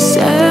said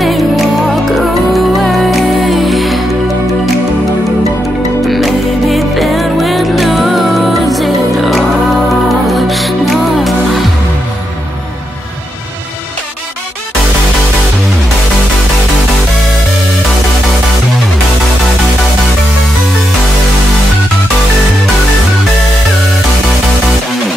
me